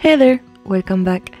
Hey there, welcome back.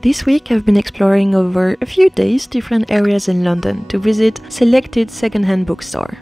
This week I've been exploring over a few days different areas in London to visit selected secondhand bookstore.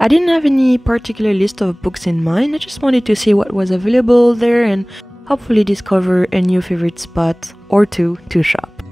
I didn't have any particular list of books in mind, I just wanted to see what was available there and hopefully discover a new favorite spot or two to shop.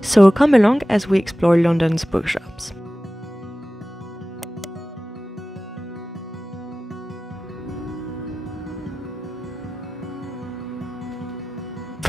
So come along as we explore London's bookshops.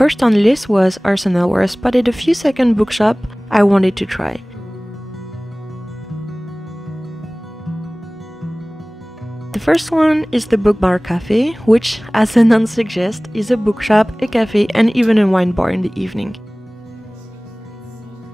First on the list was Arsenal, where I spotted a few second bookshop I wanted to try. The first one is the Book Bar Cafe, which, as the name suggests, is a bookshop, a cafe, and even a wine bar in the evening.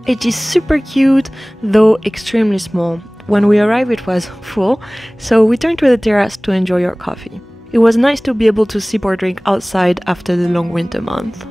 It is super cute, though extremely small. When we arrived, it was full, so we turned to the terrace to enjoy our coffee. It was nice to be able to sip or drink outside after the long winter month.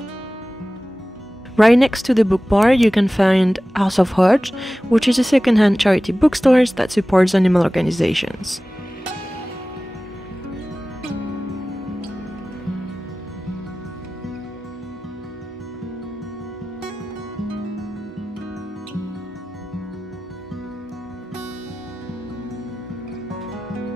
Right next to the book bar, you can find House of Hodge, which is a second-hand charity bookstore that supports animal organizations.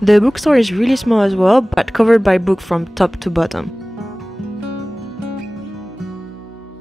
The bookstore is really small as well, but covered by book from top to bottom.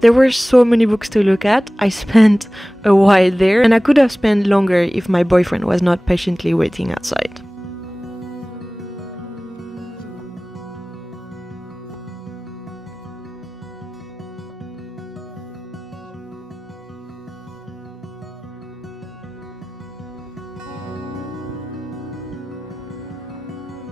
There were so many books to look at, I spent a while there, and I could have spent longer if my boyfriend was not patiently waiting outside.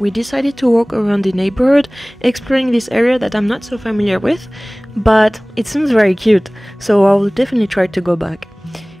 We decided to walk around the neighborhood, exploring this area that I'm not so familiar with, but it seems very cute, so I will definitely try to go back.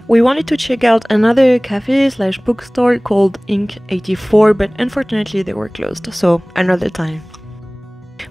We wanted to check out another cafe slash bookstore called Ink 84, but unfortunately they were closed, so another time.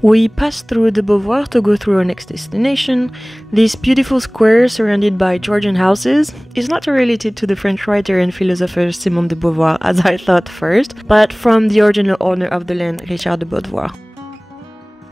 We pass through De Beauvoir to go through our next destination. This beautiful square surrounded by Georgian houses is not related to the French writer and philosopher Simone de Beauvoir as I thought first, but from the original owner of the land, Richard de Beauvoir.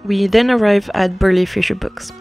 We then arrive at Burley Fisher Books.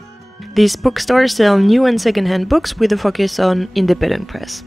This bookstore sells new and second-hand books with a focus on independent press.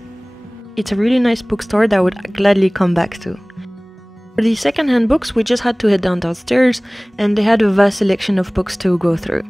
It's a really nice bookstore that I would gladly come back to. For the second-hand books, we just had to head down downstairs, and they had a vast selection of books to go through.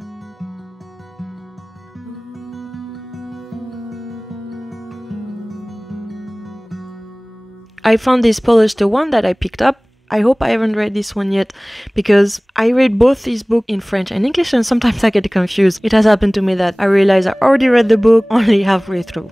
I found this Paul Auster one that I picked up. I hope I haven't read this one yet because I read both these books in French and English and sometimes I get confused. It has happened to me that I realize I already read the book only halfway through.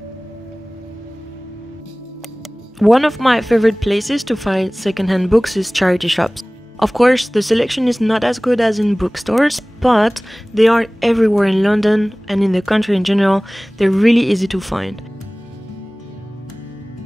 One of my favorite places to find secondhand books is charity shops. Of course, the selection is not as good as in bookstores, but they are everywhere in London and in the country in general. They're really easy to find.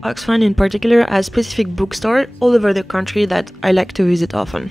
Oxfam in particular has specific bookstores all over the country that I like to visit often.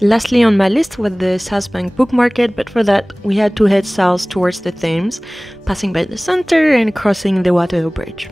Lastly on my list was the South Bank Book Market, but for that we had to head south towards the Thames, passing by the center and crossing the Waterloo Bridge.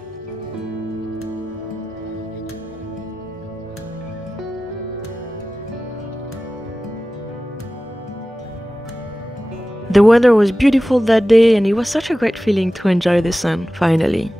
The weather was beautiful that day and it was such a great feeling to enjoy the sun, finally.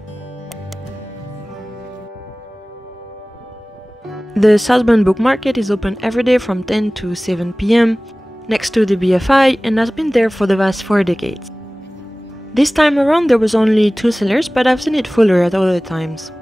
The South Bank Book Market is open every day from 10 to 7 pm next to the BFI and has been there for the past 4 decades. This time around there was only two sellers, but I've seen it fuller at other times.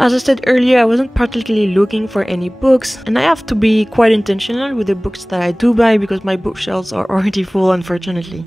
As I said earlier, I wasn't particularly looking for any books, and I have to be quite intentional with the books that I do buy because my bookshelves are already full unfortunately.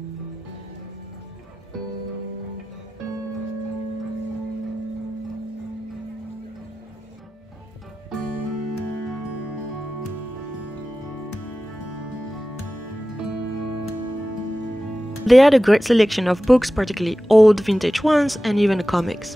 They had a great selection of books, particularly old vintage ones and even comics.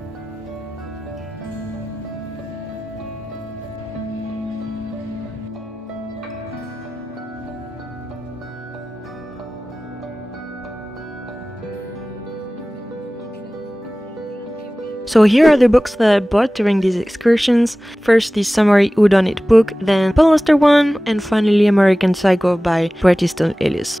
So here are the books that I bought during these excursions. First the Summary Who Done It book, then Auster one, and finally American Psycho by Bret Easton Ellis.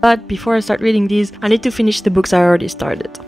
But before I start reading these, I need to finish the books I already started.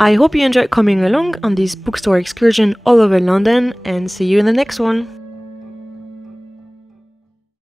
I hope you enjoyed coming along on this bookstore excursion all over London and see you in the next one.